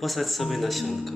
posadź sobie nasionko.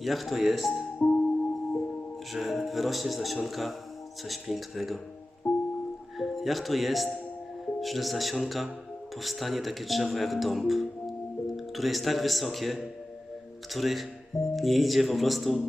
Jak to jest, że wyrośnie z nasionka coś pięknego? Jak to jest, że z nasionka powstanie takie drzewo jak dąb, które jest tak wysokie, których nie idzie po prostu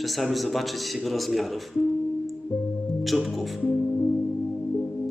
czasami zobaczyć jego rozmiarów, czubków,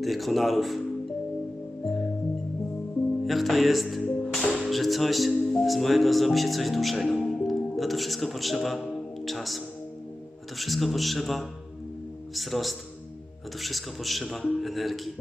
tych konarów. Jak to jest, coś z małego zrobi się coś dużego? Na to wszystko potrzeba czasu. Na to wszystko potrzeba wzrostu. Na to wszystko potrzeba energii.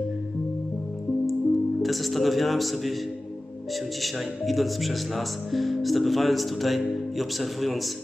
Też zastanawiałem sobie się dzisiaj, idąc przez las, zdobywając tutaj i obserwując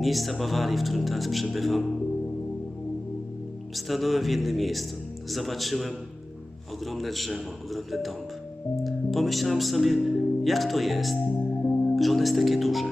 miejsca Bawarii, w którym teraz przebywam. Stanąłem w jednym miejscu. Zobaczyłem ogromne drzewo, ogromny dąb. Pomyślałem sobie, jak to jest, że ono jest takie duże.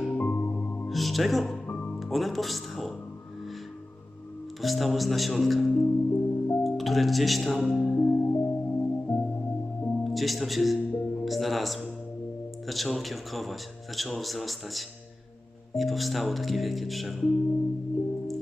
Z czego ono powstało? Powstało z nasionka, które gdzieś tam, gdzieś tam się znalazło. Zaczęło kiełkować, zaczęło wzrastać i powstało takie wielkie drzewo.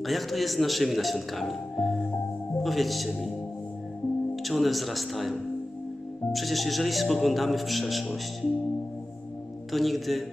A jak to jest z naszymi nasionkami? Powiedzcie mi, czy one wzrastają? Przecież jeżeli spoglądamy w przeszłość, to nigdy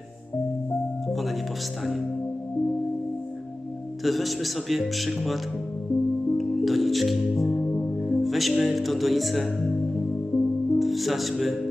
ona nie powstanie. To weźmy sobie przykład doniczki. Weźmy tą donicę, wsadźmy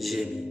ziemi.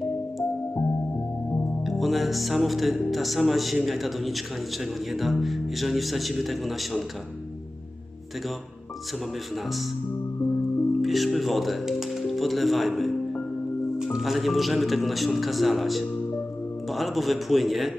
Ona samo w ta sama ziemia i ta doniczka niczego nie da, jeżeli nie wsadzimy tego nasionka, tego, co mamy w nas. Bierzmy wodę, podlewajmy, ale nie możemy tego nasionka zalać, bo albo wypłynie,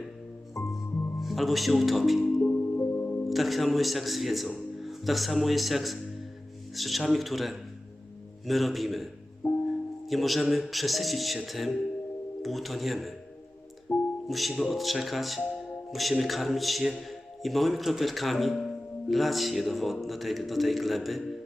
albo się utopi. Tak samo jest jak z wiedzą. Tak samo jest jak z, z rzeczami, które my robimy. Nie możemy przesycić się tym, bo utoniemy. Musimy odczekać, musimy karmić je i małymi kropelkami lać je do, do, tej, do tej gleby.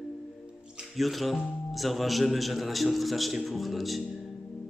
Jutro zauważymy, że to nasionko zacznie puchnąć,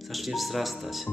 zacznie wzrastać,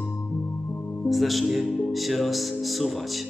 zacznie się rozsuwać,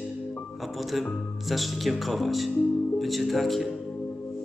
a potem zacznie kiełkować. Będzie takie,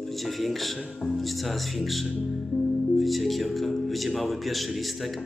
będzie większe, będzie coraz większy. Wyjdzie kiełka, wyjdzie mały pierwszy listek,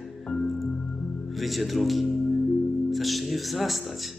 wyjdzie drugi. Zacznie wzrastać.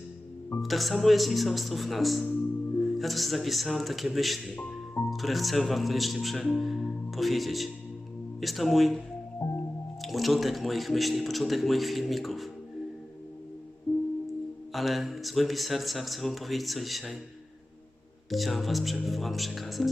Tak samo jest i został w nas. Ja tu sobie zapisałem takie myśli, które chcę Wam koniecznie powiedzieć. Jest to mój początek moich myśli, początek moich filmików. Ale z głębi serca chcę Wam powiedzieć, co dzisiaj chciałem was, Wam przekazać.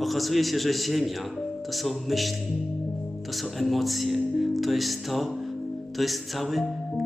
Okazuje się, że Ziemia to są myśli, to są emocje, to jest to, to jest cały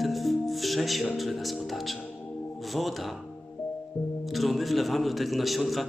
ten wszechświat, który nas otacza. Woda, którą my wlewamy do tego nasionka,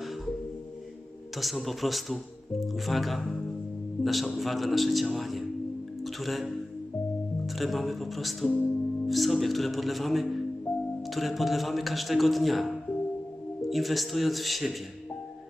to są po prostu uwaga, nasza uwaga, nasze działanie, które, które mamy po prostu w sobie, które podlewamy, które podlewamy każdego dnia inwestując w siebie,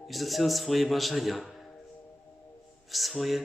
inwestując w swoje marzenia, w swoje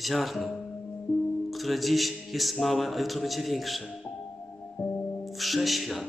ziarno, które dziś jest małe, a jutro będzie większe. Wszechświat.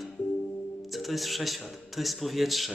Co to jest wszechświat? To jest powietrze,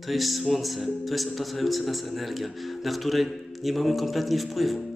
to jest słońce, to jest otaczająca nas energia, na której nie mamy kompletnie wpływu.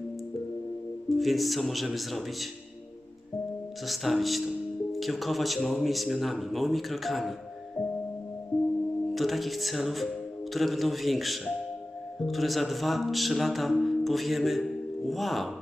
Więc co możemy zrobić? Zostawić to. Kiełkować małymi zmianami, małymi krokami do takich celów, które będą większe, które za dwa, trzy lata powiemy: Wow,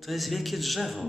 to jest wielkie drzewo,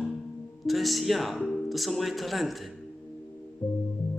to jest ja, to są moje talenty.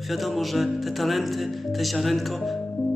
Wiadomo, że te talenty, te ziarenko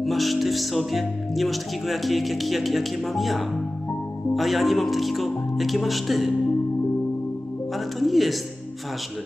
masz ty w sobie, nie masz takiego, jakie, jakie, jakie, jakie mam ja, a ja nie mam takiego, jakie masz ty. Nie jest ważne.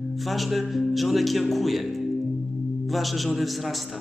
Ważne, że one kiełkuje. Ważne, że one wzrasta.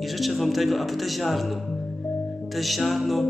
I życzę Wam tego, aby te ziarno, te ziarno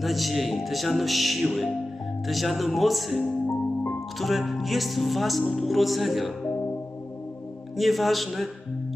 nadziei, te ziarno siły, te ziarno mocy, które jest w Was od urodzenia. Nieważne,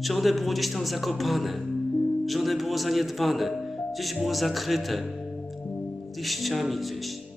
czy one było gdzieś tam zakopane, że one było zaniedbane, gdzieś było zakryte liściami gdzieś,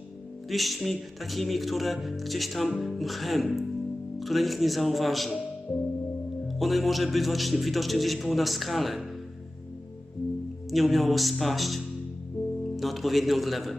liśćmi takimi, które gdzieś tam mchem, które nikt nie zauważył. One może być widocznie, gdzieś było na skale. Nie umiało spaść na odpowiednią glebę,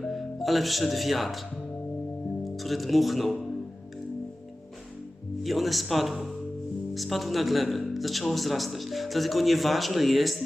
ale przyszedł wiatr, który dmuchnął i one spadły. Spadły na glebę, zaczęło wzrastać. Dlatego nieważne jest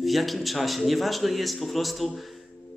w jakim czasie, nieważne jest po prostu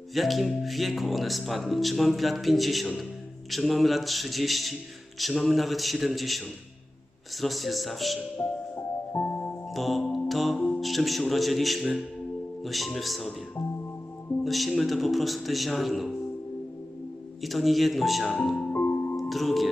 w jakim wieku one spadnie. Czy mamy lat 50, czy mamy lat 30, czy mamy nawet 70. Wzrost jest zawsze. Bo to, z czym się urodziliśmy, nosimy w sobie. Nosimy to po prostu te ziarno. I to nie jedno ziarno, drugie,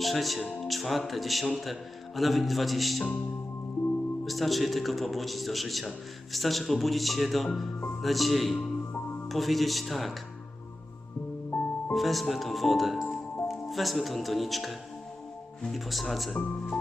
trzecie, czwarte, dziesiąte, a nawet dwadzieścia. Wystarczy je tylko pobudzić do życia. Wystarczy pobudzić je do nadziei. Powiedzieć tak. Wezmę tą wodę, wezmę tą doniczkę i posadzę.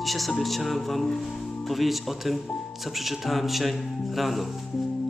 Dzisiaj sobie chciałem Wam powiedzieć o tym, co przeczytałem dzisiaj rano,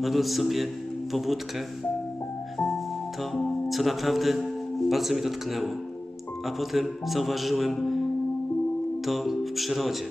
robiąc sobie pobudkę. To, co naprawdę bardzo mi dotknęło. A potem zauważyłem to w przyrodzie.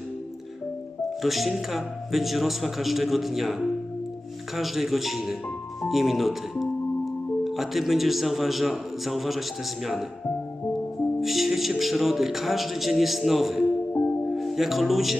Roślinka będzie rosła każdego dnia, każdej godziny i minuty, a Ty będziesz zauważa, zauważać te zmiany. W świecie przyrody każdy dzień jest nowy. Jako ludzie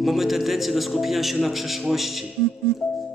mamy tendencję do skupienia się na przeszłości,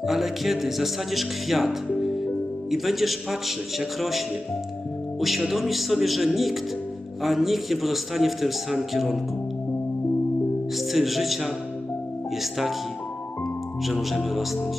ale kiedy zasadzisz kwiat i będziesz patrzeć, jak rośnie, uświadomisz sobie, że nikt, a nikt nie pozostanie w tym samym kierunku. Styl życia jest taki, że możemy rosnąć.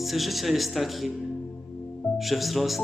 Styl życia jest taki, że wzrost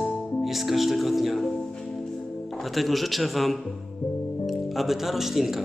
jest każdego dnia. Dlatego życzę Wam, aby ta roślinka,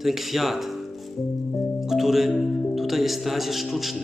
ten kwiat, który tutaj jest na razie sztuczny,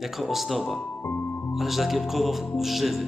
jako ozdoba, ale dodatkowo żywy,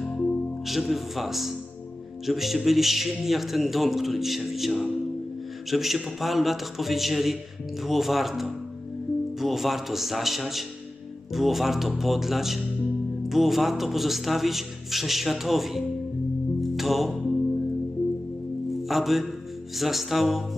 żywy w Was, żebyście byli silni jak ten dom, który dzisiaj widziałam. Żebyście po paru latach powiedzieli, było warto. Było warto zasiać, było warto podlać, było warto pozostawić wszechświatowi to, aby wzrastało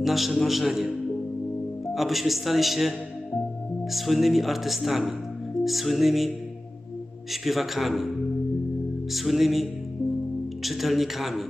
nasze marzenie, abyśmy stali się słynnymi artystami, słynnymi śpiewakami, słynnymi czytelnikami,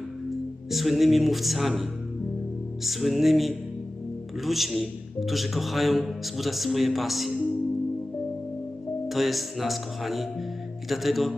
słynnymi mówcami, słynnymi ludźmi, którzy kochają wzbudzać swoje pasje. To jest nas, kochani, i dlatego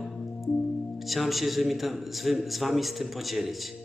chciałem się z wami z tym podzielić.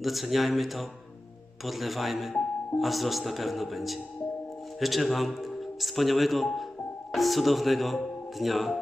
Doceniajmy to, podlewajmy, a wzrost na pewno będzie. Życzę Wam wspaniałego, cudownego dnia,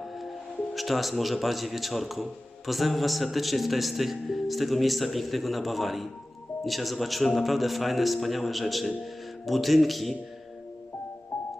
już teraz może bardziej wieczorku. Pozdrawiam Was serdecznie tutaj z, tych, z tego miejsca pięknego na Bawarii. Dzisiaj zobaczyłem naprawdę fajne, wspaniałe rzeczy. Budynki,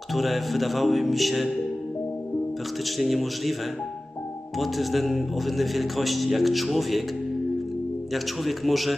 które wydawały mi się praktycznie niemożliwe pod tym względem o wielkości. Jak człowiek, jak człowiek może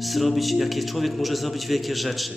zrobić, jakie człowiek może zrobić wielkie rzeczy.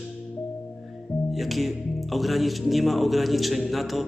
Jakie ogranic- nie ma ograniczeń na to,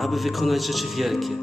aby wykonać rzeczy wielkie.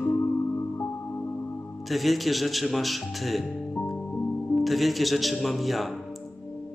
Te wielkie rzeczy masz Ty. Te wielkie rzeczy mam ja.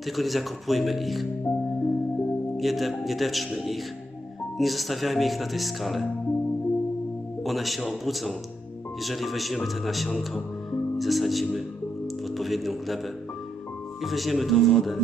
Tylko nie zakopujmy ich. Nie, de- nie depczmy ich. Nie zostawiajmy ich na tej skale. One się obudzą, jeżeli weźmiemy te nasionko i zasadzimy w odpowiednią glebę i weźmiemy tą wodę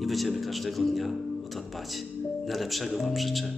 i będziemy każdego dnia o to dbać. Najlepszego Wam życzę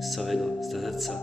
z całego serca,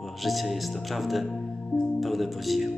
bo życie jest naprawdę pełne podziwu.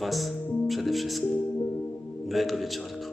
Was przede wszystkim. Miłego wieczorku.